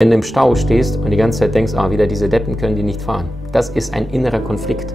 Wenn du im Stau stehst und die ganze Zeit denkst, ah, wieder diese Deppen können die nicht fahren. Das ist ein innerer Konflikt.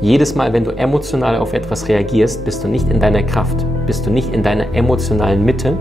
Jedes Mal, wenn du emotional auf etwas reagierst, bist du nicht in deiner Kraft, bist du nicht in deiner emotionalen Mitte,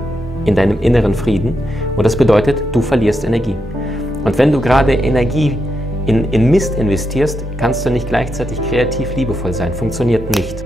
in deinem inneren Frieden. Und das bedeutet, du verlierst Energie. Und wenn du gerade Energie in, in Mist investierst, kannst du nicht gleichzeitig kreativ liebevoll sein. Funktioniert nicht.